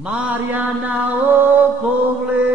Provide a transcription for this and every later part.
Mariana, oh, pobre.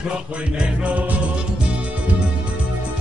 rojo y negro.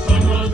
Son los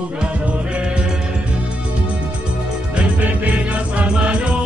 jugadores, de pequeñas a mayores.